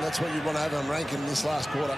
and that's what you want to have him ranking this last quarter.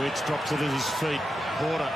Which drops it at his feet. Porter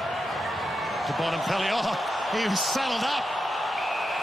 to Bontempelli. Oh, he was saddled up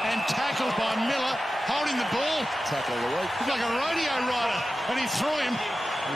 and tackled by Miller, holding the ball. Tackle of the week. He's like a rodeo rider, and he threw him.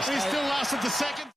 He still lasted the second.